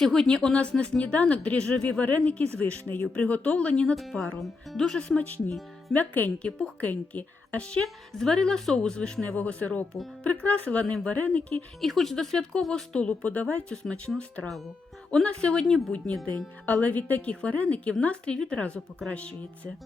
Сьогодні у нас на сніданок дріжджові вареники з вишнею, приготовлені над паром. Дуже смачні, м'якенькі, пухкенькі. А ще зварила соус вишневого сиропу, прикрасила ним вареники і хоч до святкового столу подавай цю смачну страву. У нас сьогодні будній день, але від таких вареників настрій відразу покращується.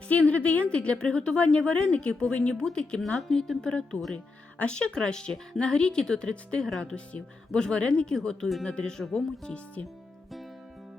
Всі інгредієнти для приготування вареників повинні бути кімнатної температури, а ще краще нагріті до 30 градусів, бо ж вареники готують на дріжджовому тісті.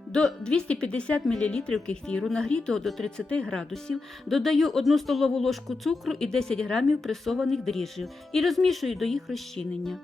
До 250 мл кефіру, нагрітого до 30 градусів, додаю 1 столову ложку цукру і 10 грамів пресованих дріжджів і розмішую до їх розчинення.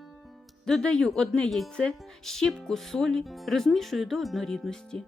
Додаю одне яйце, щіпку солі, розмішую до однорідності.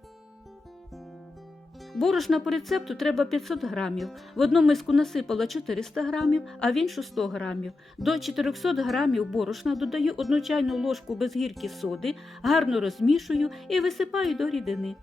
Борошна по рецепту треба 500 грамів. В одну миску насипала 400 грамів, а в іншу 100 грамів. До 400 грамів борошна додаю одну чайну ложку безгірки соди, гарно розмішую і висипаю до рідини.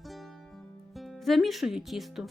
Замішую тісто.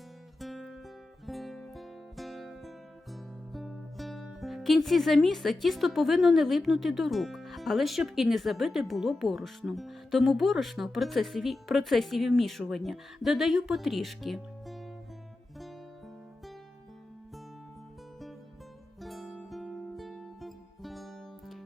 В кінці заміса тісто повинно не липнути до рук, але щоб і не забите було борошном. Тому борошно в процесі, процесі вмішування додаю потрішки.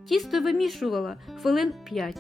Тісто вимішувала хвилин 5.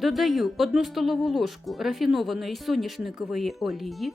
Додаю 1 столову ложку рафінованої соняшникової олії,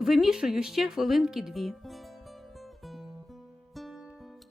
вимішую ще хвилинки 2.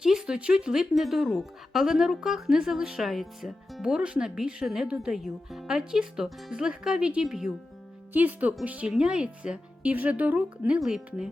Тісто чуть липне до рук, але на руках не залишається. Борошна більше не додаю, а тісто злегка відіб'ю. Тісто ущільняється і вже до рук не липне.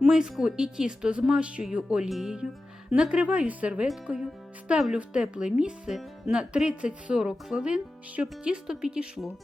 Миску і тісто змащую олією, накриваю серветкою, ставлю в тепле місце на 30-40 хвилин, щоб тісто підійшло.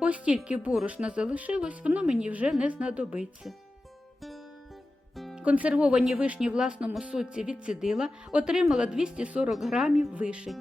Ось тільки борошна залишилось, воно мені вже не знадобиться. Консервовані вишні в власному соці відцідила, отримала 240 грамів вишень.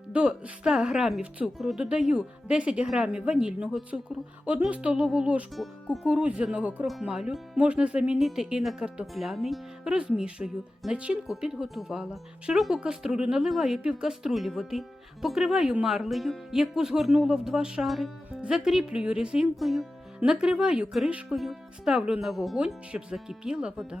До 100 грамів цукру додаю 10 грамів ванільного цукру, 1 столову ложку кукурудзяного крохмалю, можна замінити і на картопляний, розмішую, начинку підготувала. В широку каструлю наливаю пів каструлі води, покриваю марлею, яку згорнула в два шари, закріплюю резинкою, накриваю кришкою, ставлю на вогонь, щоб закипіла вода.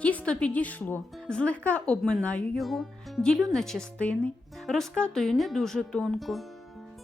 Тісто підійшло, злегка обминаю його, ділю на частини, розкатую не дуже тонко,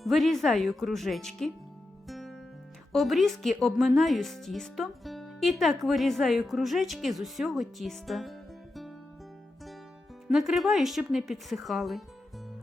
вирізаю кружечки, обрізки обминаю з тістом і так вирізаю кружечки з усього тіста. Накриваю, щоб не підсихали.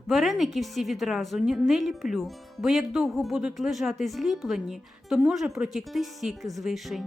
Вареники всі відразу не ліплю, бо як довго будуть лежати зліплені, то може протікти сік з вишень.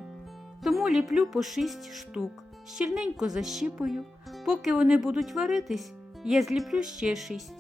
Тому ліплю по 6 штук, щільненько защіпую. Поки вони будуть варитись, я зліплю ще 6.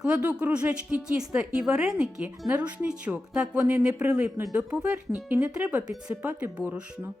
Кладу кружечки тіста і вареники на рушничок, так вони не прилипнуть до поверхні і не треба підсипати борошно.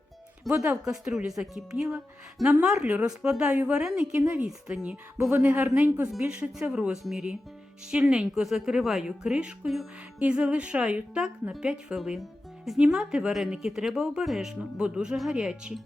Вода в каструлі закипіла. На марлю розкладаю вареники на відстані, бо вони гарненько збільшаться в розмірі. Щільненько закриваю кришкою і залишаю так на 5 хвилин. Знімати вареники треба обережно, бо дуже гарячі.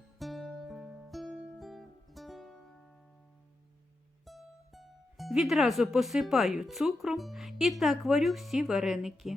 Відразу посипаю цукром і так варю всі вареники.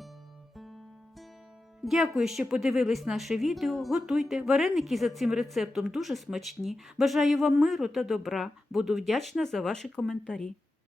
Дякую, що подивились наше відео. Готуйте. Вареники за цим рецептом дуже смачні. Бажаю вам миру та добра. Буду вдячна за ваші коментарі.